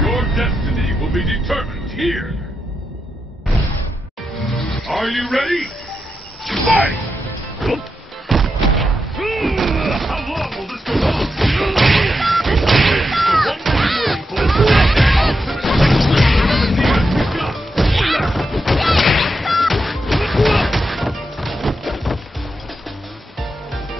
Your destiny will be determined here. Are you ready? Fight!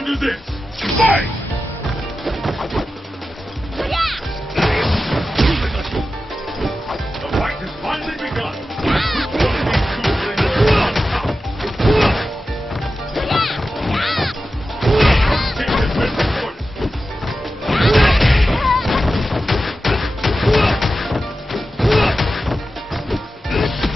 under this. Fight!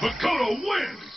Makoto wins!